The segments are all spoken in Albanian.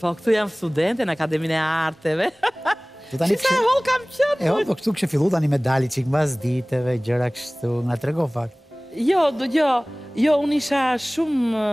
Po këtu jam studente në Akademinë e Arteve. Po tani kishe... e hollë kam qënë? E hollë, po këtu kishe fillu tani me dalë çikë mbasditeve, gjëra kështu, na trego pak. Jo, jo, jo, jo, unë isha shumë...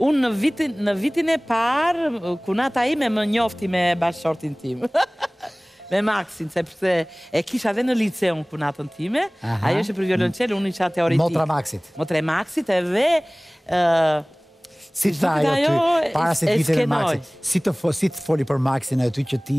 Unë në vitin, në vitin e parë, kunata ime më njofti me bashkëshortin tim. me Maksin, sepse e kisha dhe në lice unë kunatën time. Ajo ishte për violoncelë, unë isha teoritike. Motra e Maksit. Motra e Maksit edhe... Si të tha ajo ty, para se të me Maksin, si të, si të foli për Maksin e ty që ti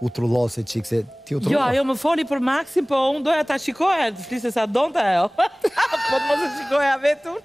u trullose çikë, se ti u trullose. Jo, ajo më foli për Maksin, po unë doja ta shikoja, të fliste sa donte ajo. po të mos e shikoja vetë unë.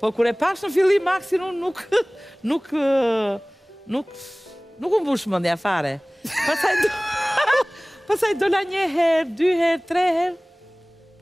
Po kur e pashë në fillim Maksin, unë nuk, nuk, nuk, nuk m'u mbush mëndja fare. Pastaj, pastaj dola një herë, dy herë, tre herë.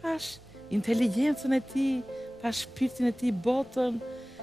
Pashë inteligjencën e tij, pashë shpirtin e tij, botën,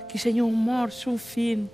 kishte një humor shumë fin,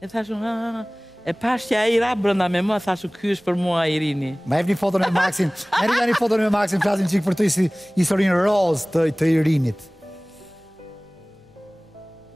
e thashë unë, ha, ha, e pashë që ai ra brenda me mua, thashë ky është për mua. Irini. Ma jepni foton me Maksin, merri tani foton me Maksin, flasim çikë për këtë historinë rozë të Irinit.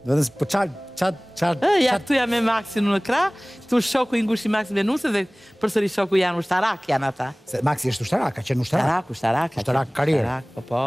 Venus, po çar, çar, çar... E, ja këtu jam me Maksin në krah, këtu shoku i ngushtë i Maksit me nusen dhe përsëri shoku janë ushtarakë janë ata. Se Maksi është ushtarak, ka qenë ushtarak. Ushtarak, ushtarak. Ushtarak karriere. Ushtarak, po po.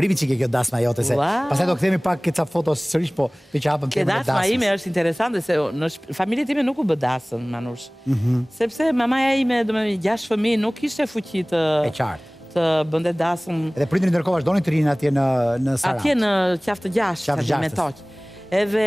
Rrimë çikë te kjo dasma jote se. Pastaj do kthehemi pak këto foto sërish, po meqë hapëm temën e dasmës. Dasma ime është interesante se në familjen time nuk u bë dasëm Manush. Mhm. Sepse mamaja ime, domethënë gjashtë fëmijë, nuk kishte fuqi të E qartë. të bënte dasëm. Edhe prindërit ndërkohë vazhdonin të rrinin atje në në Sarandë. Atje në Qafë të Gjashtës, Qafë gjashtë. me tokë. Edhe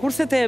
kurse te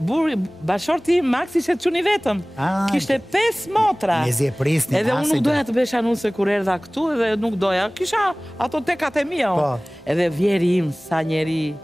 burri bashkëshorti Maksi ishte çun i vetëm. Ah, Kishte pesë motra. Mezi e prisnin. Edhe unë nuk doja të bëhesha nuse kur erdha këtu edhe nuk doja. Kisha ato tekat e mia. Po. Edhe vjehrri im ça njeri,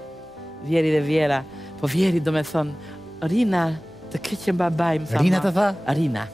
vjehrri dhe vjehrra. Po vjehrri domethënë Rina të keqen babai më tha. Rina të tha? Rina.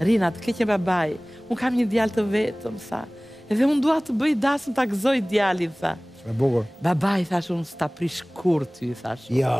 Rina të keqen babaj. Unë kam një djalë të vetëm, tha. Edhe unë dua të bëj dasmë ta gëzoj djalin, tha. Shumë bukur. Baba, i thashë unë s'ta prish kurrë ty, i thashë. Ja.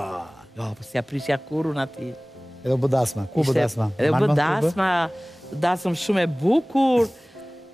Jo, po s'ia prishja kurrë unë atij. Edhe u bë dasma. Ku u bë dasma? Edhe u bë dasma, dasmë shumë e bukur.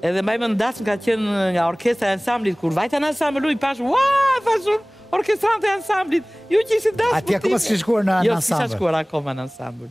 Edhe mbaj mend në dasmë ka qenë nga orkestra e ansamblit kur vajta në ansambl i pashë, "Ua, thashë unë, orkestrantët e ansamblit. Ju që ishit në dasmë." A ti akoma s'kishe shkuar në ansambl. Jo, s'kisha shkuar akoma në ansambl.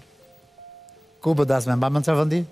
Ku u bë dasma? Mban mend çfarë vendi?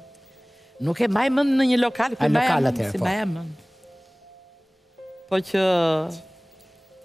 Nuk e mbaj mend në një lokal, ku mbaja mend, si mbaja mend. Po që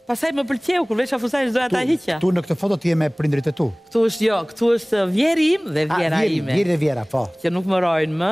Pastaj më pëlqeu kur veç afër saj doja ta hiqja. Tu në këtë foto ti je me prindërit e tu. Ktu është jo, ktu është vjehrri im dhe ah, vjehrra ime. Vjehrri, vjehrri dhe vjehrra, po. Që nuk më rrojnë më.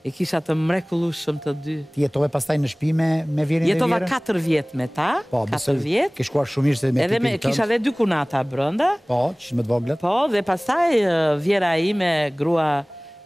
I kisha të mrekullueshëm të dy. Ti jetove pastaj në shtëpi me me vjehrrin e Jetova 4 vjet me ta, 4 po, vjet. Ke shkuar shumë mirë se me Edhe me kisha edhe dy kunata brenda. Po, që më të vogla. Po, dhe pastaj vjehrra ime, grua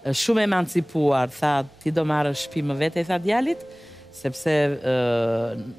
shumë e emancipuar, tha, ti do marrësh shtëpi më vete i tha djalit, sepse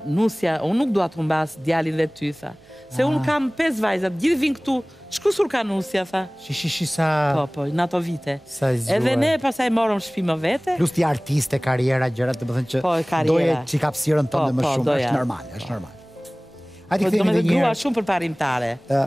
nusja, unë nuk dua të humbas djalin dhe ty tha, se unë kam pesë vajza, të gjithë vijnë këtu, ç'kusur ka nusja tha. Shi shi shi sa. Po po, në ato vite. Sa e zgjuar. Edhe ne pastaj morëm shtëpi më vete. Plus ti artiste, karriera, gjëra, domethënë që doje çik hapësirën tënde më shumë, është normale, është normale. Hajde po, kthejmë edhe një herë. shumë përparimtare. Ë,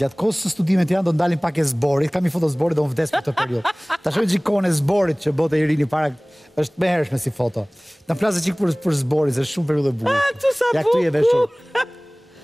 gjatë kohës së studimeve do ndalemi pak te zbori, kam një foto zborit do më vdes për këtë periudhë. Ta shohim çik kohën e zborit që po të ikim para është më e hershme si foto. Na flet çik për për zborin, se shumë periudhë e bukur. Ah, ktu sa bukur. Ja këtu je me shoqet.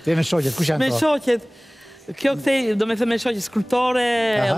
Ti me shoqet, kush janë këto? Me shoqet. Kjo këtej, do me thënë me shoqet skulptore,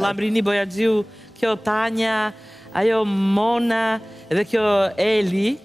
Lambrini Bojaxhiu, kjo Tanja, ajo Mona dhe kjo Eli.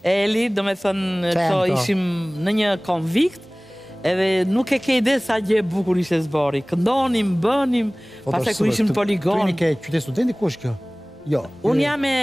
Eli, domethënë këto ishim në një konvikt, edhe nuk e ke ide sa gjë e bukur ishte zbori. Këndonim, bënim, po, pastaj kur ishim në poligon. Këtu jeni ke qytet studenti ku është kjo? Jo. Un jam e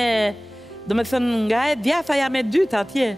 domethënë nga e djatha jam e dytë atje.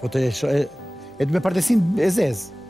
Po të e e të me pardesynë e zezë.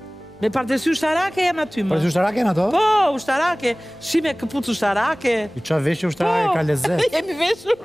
Me pardesy ushtarake jam aty më. Pardesy ushtarake janë ato? Po, ushtarake. Shi me këpucë ushtarake. I qa veshë ushtarake po, ka lezet. Jemi veshur.